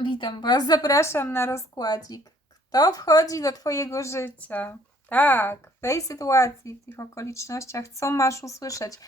Witam Was, zapraszam na rozkładzik. Kto wchodzi do Twojego życia? Tak, w tej sytuacji, w tych okolicznościach, co masz usłyszeć?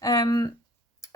Em,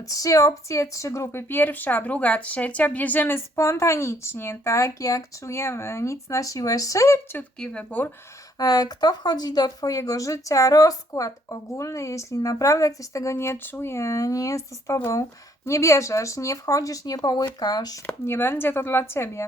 trzy opcje, trzy grupy. Pierwsza, druga, trzecia. Bierzemy spontanicznie, tak jak czujemy. Nic na siłę, szybciutki wybór. E, Kto wchodzi do Twojego życia? Rozkład ogólny. Jeśli naprawdę ktoś tego nie czuje, nie jest to z Tobą, nie bierzesz, nie wchodzisz, nie połykasz. Nie będzie to dla Ciebie.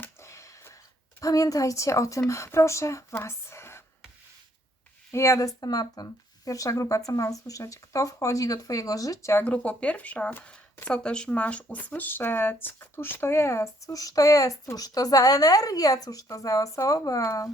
Pamiętajcie o tym. Proszę Was. Jadę z tematem. Pierwsza grupa, co ma usłyszeć? Kto wchodzi do Twojego życia? Grupa pierwsza, co też masz usłyszeć? Któż to jest? Cóż to jest? Cóż to za energia? Cóż to za osoba?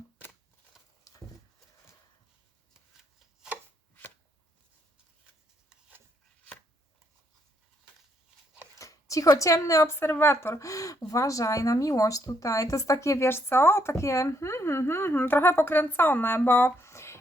Cichociemny obserwator. Uważaj na miłość tutaj. To jest takie, wiesz co? Takie hmm, hmm, hmm, hmm, trochę pokręcone, bo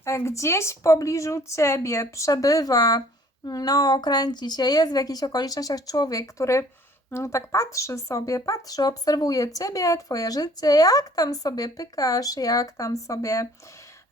e, gdzieś w pobliżu ciebie przebywa, no, kręci się, jest w jakichś okolicznościach człowiek, który no, tak patrzy sobie, patrzy, obserwuje ciebie, twoje życie, jak tam sobie pykasz, jak tam sobie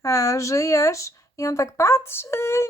e, żyjesz. I on tak patrzy,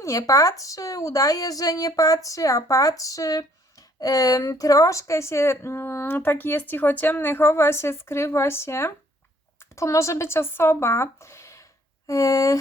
nie patrzy, udaje, że nie patrzy, a patrzy. Troszkę się mm, taki jest cichociemny, chowa się, skrywa się. To może być osoba, yy,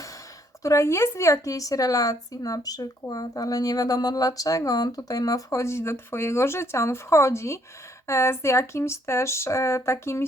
która jest w jakiejś relacji na przykład, ale nie wiadomo dlaczego on tutaj ma wchodzić do Twojego życia. On wchodzi e, z jakimś też e, takim,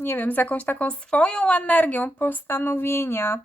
nie wiem, z jakąś taką swoją energią postanowienia.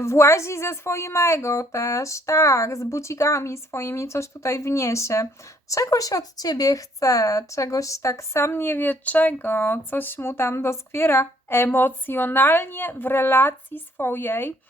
Włazi ze swoim ego też, tak, z bucikami swoimi coś tutaj wniesie. Czegoś od ciebie chce, czegoś tak sam nie wie czego, coś mu tam doskwiera emocjonalnie w relacji swojej.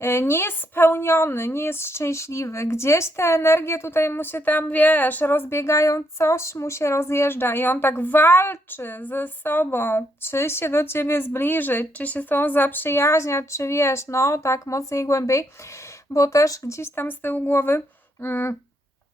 E, Nie jest spełniony, nie jest szczęśliwy. Gdzieś te energie tutaj mu się tam, wiesz, rozbiegają, coś mu się rozjeżdża i on tak walczy ze sobą, czy się do ciebie zbliżyć, czy się z tobą zaprzyjaźniać, czy wiesz, no tak mocniej, głębiej, bo też gdzieś tam z tyłu głowy mm,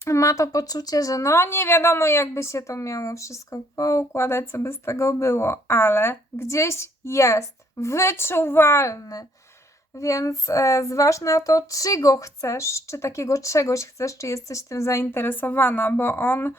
ma to poczucie, że no nie wiadomo jakby się to miało wszystko poukładać, co by z tego było, ale gdzieś jest wyczuwalny. Więc e, zważ na to, czy go chcesz, czy takiego czegoś chcesz, czy jesteś tym zainteresowana, bo on,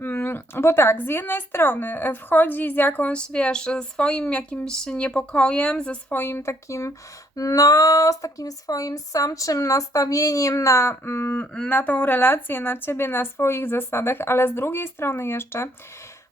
mm, bo tak, z jednej strony e, wchodzi z jakąś, wiesz, swoim jakimś niepokojem, ze swoim takim, no, z takim swoim samczym nastawieniem na, mm, na tą relację, na ciebie, na swoich zasadach, ale z drugiej strony jeszcze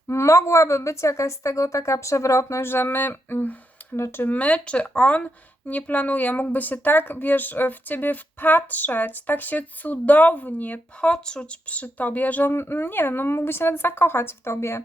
mogłaby być jakaś z tego taka przewrotność, że my, mm, znaczy my, czy on nie planuje, mógłby się tak, wiesz, w ciebie wpatrzeć, tak się cudownie poczuć przy tobie, że on, nie wiem, no mógłby się nawet zakochać w tobie.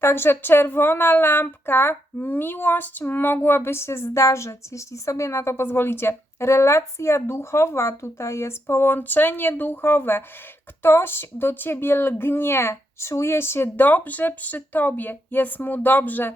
Także czerwona lampka, miłość mogłaby się zdarzyć, jeśli sobie na to pozwolicie. Relacja duchowa tutaj jest, połączenie duchowe. Ktoś do ciebie lgnie, czuje się dobrze przy tobie, jest mu dobrze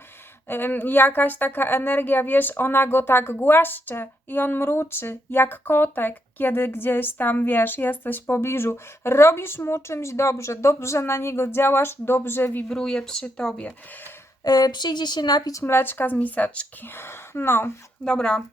jakaś taka energia, wiesz, ona go tak głaszcze i on mruczy jak kotek, kiedy gdzieś tam, wiesz, jesteś w pobliżu. Robisz mu czymś dobrze, dobrze na niego działasz, dobrze wibruje przy tobie. E, przyjdzie się napić mleczka z miseczki. No, dobra.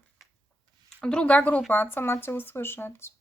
Druga grupa, co macie usłyszeć?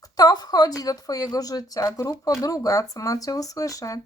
Kto wchodzi do twojego życia? Grupa druga, co macie usłyszeć?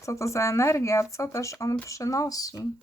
Co to za energia? Co też on przynosi?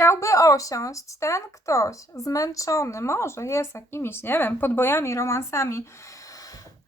Chciałby osiąść ten ktoś, zmęczony, może jest jakimiś, nie wiem, podbojami, romansami,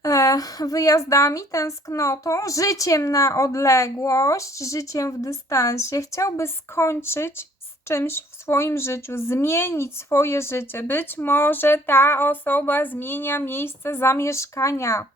e, wyjazdami, tęsknotą, życiem na odległość, życiem w dystansie. Chciałby skończyć z czymś w swoim życiu, zmienić swoje życie. Być może ta osoba zmienia miejsce zamieszkania,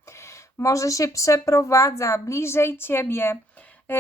może się przeprowadza bliżej ciebie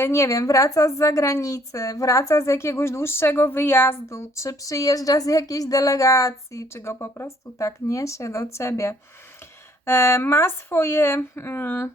nie wiem, wraca z zagranicy, wraca z jakiegoś dłuższego wyjazdu, czy przyjeżdża z jakiejś delegacji, czy go po prostu tak niesie do ciebie. E, Ma swoje, mm,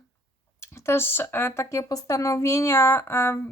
też e, takie postanowienia e,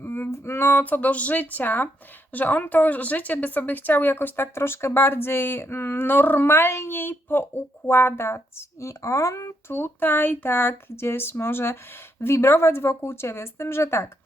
no, co do życia, że on to życie by sobie chciał jakoś tak troszkę bardziej mm, normalniej poukładać. I on tutaj tak gdzieś może wibrować wokół ciebie. Z tym, że tak.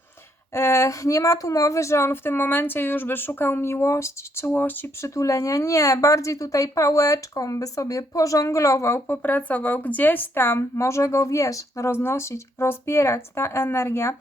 E, nie ma tu mowy, że on w tym momencie już by szukał miłości, czułości, przytulenia. Nie, bardziej tutaj pałeczką by sobie pożonglował, popracował gdzieś tam, może go wiesz, roznosić, rozbierać ta energia.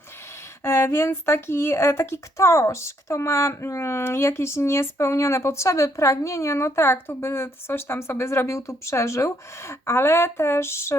E, Więc taki, e, taki ktoś, kto ma mm, jakieś niespełnione potrzeby, pragnienia, no tak, tu by coś tam sobie zrobił, tu przeżył, ale też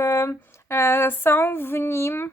są w nim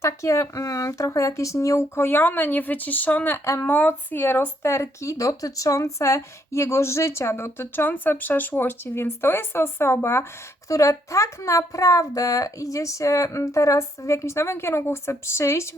takie mm, trochę jakieś nieukojone, niewyciszone emocje, rozterki dotyczące jego życia, dotyczące przeszłości, więc to jest osoba, która tak naprawdę idzie się mm, teraz w jakimś nowym kierunku, chce przyjść,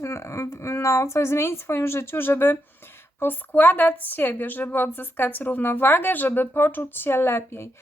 no, coś zmienić w swoim życiu, żeby poskładać siebie, żeby odzyskać równowagę, żeby poczuć się lepiej.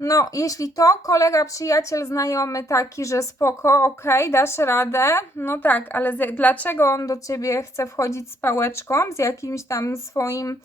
No, jeśli to kolega, przyjaciel, znajomy taki, że spoko, okej, dasz radę, no tak, ale z, dlaczego on do ciebie chce wchodzić z pałeczką, z jakimś tam swoim,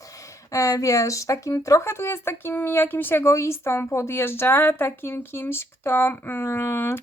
e, wiesz, takim trochę tu jest takim jakimś egoistą podjeżdża, takim kimś, kto, mm,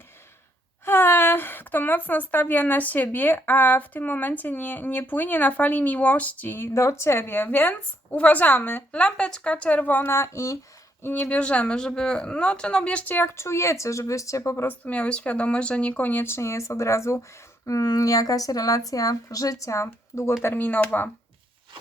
e, kto mocno stawia na siebie, a w tym momencie nie, nie płynie na fali miłości do ciebie, więc uważamy, lampeczka czerwona i i nie bierzemy, żeby, no czy no bierzcie jak czujecie, żebyście po prostu miały świadomość, że niekoniecznie jest od razu mm, jakaś relacja życia długoterminowa.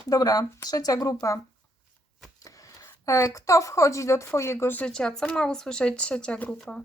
Dobra, trzecia grupa. E, Kto wchodzi do Twojego życia? Co ma usłyszeć trzecia grupa?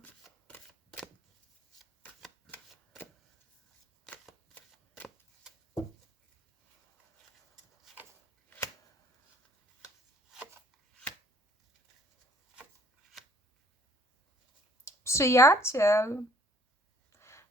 Przyjaciel.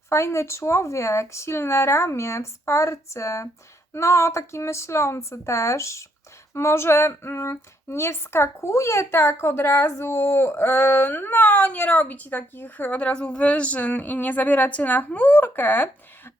Fajny człowiek, silne ramię, wsparcie. No, taki myślący też. Może mm, nie wskakuje tak od razu, e, no, nie robi ci takich od razu wyżyn i nie zabiera cię na chmurkę,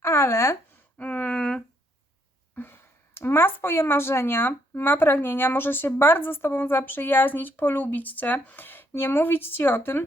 ale mm, ma swoje marzenia, ma pragnienia, może się bardzo z tobą zaprzyjaźnić, polubić cię, nie mówić ci o tym,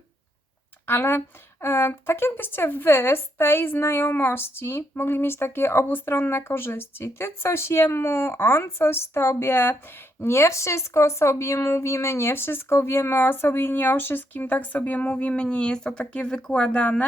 ale e, tak jakbyście wy z tej znajomości mogli mieć takie obustronne korzyści. Ty coś jemu, on coś tobie. Nie wszystko sobie mówimy, nie wszystko wiemy o sobie, nie o wszystkim tak sobie mówimy, nie jest to takie wykładane,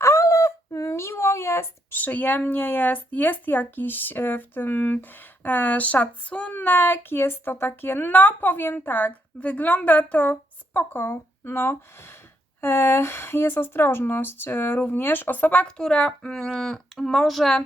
ale miło jest, przyjemnie jest, jest jakiś e, w tym e, szacunek, jest to takie, no powiem tak, wygląda to spoko, no. E, jest ostrożność e, również. Osoba, która mm, może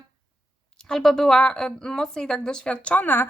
albo była e, mocniej tak doświadczona,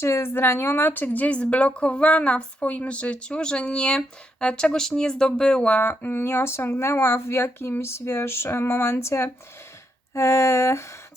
czy zraniona, czy gdzieś zblokowana w swoim życiu, że nie, czegoś nie zdobyła, nie osiągnęła w jakimś, wiesz, momencie.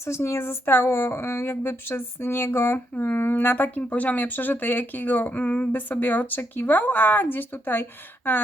Coś nie zostało e, jakby przez niego mm, na takim poziomie przeżyte, jakiego mm, by sobie oczekiwał, a gdzieś tutaj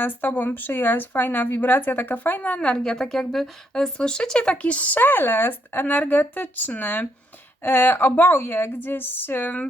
z Tobą przyjaźń, fajna wibracja, taka fajna energia, tak jakby e, słyszycie taki szelest energetyczny. e, Oboje gdzieś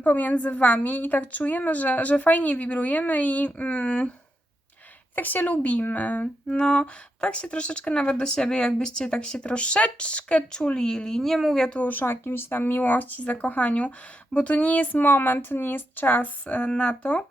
pomiędzy wami, i tak czujemy, że, że fajnie wibrujemy i mm, tak się lubimy. No, tak się troszeczkę nawet do siebie, jakbyście tak się troszeczkę czulili. Nie mówię tu już o jakimś tam miłości, zakochaniu, bo to nie jest moment, to nie jest czas e, na to,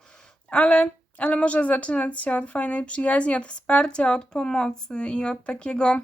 ale, ale może zaczynać się od fajnej przyjaźni, od wsparcia, od pomocy i od takiego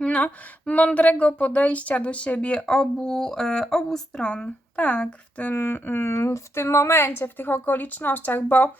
no, mądrego podejścia do siebie obu, e, obu stron. Tak, w tym, mm, w tym momencie, w tych okolicznościach, bo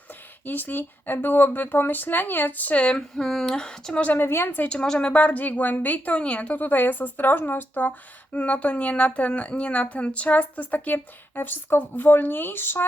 jeśli byłoby pomyślenie, czy, mm, czy możemy więcej, czy możemy bardziej głębiej, to nie, to tutaj jest ostrożność, to, no to nie na, ten, nie na ten czas, to jest takie e, wszystko wolniejsze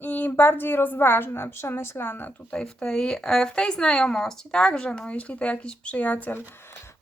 i bardziej rozważne, przemyślane tutaj w tej, e, w tej znajomości, także no, jeśli to jakiś przyjaciel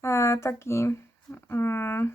e, taki, mm,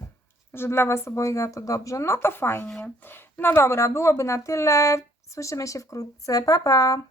że dla Was obojga to dobrze, no to fajnie. No dobra, byłoby na tyle, słyszymy się wkrótce, pa pa!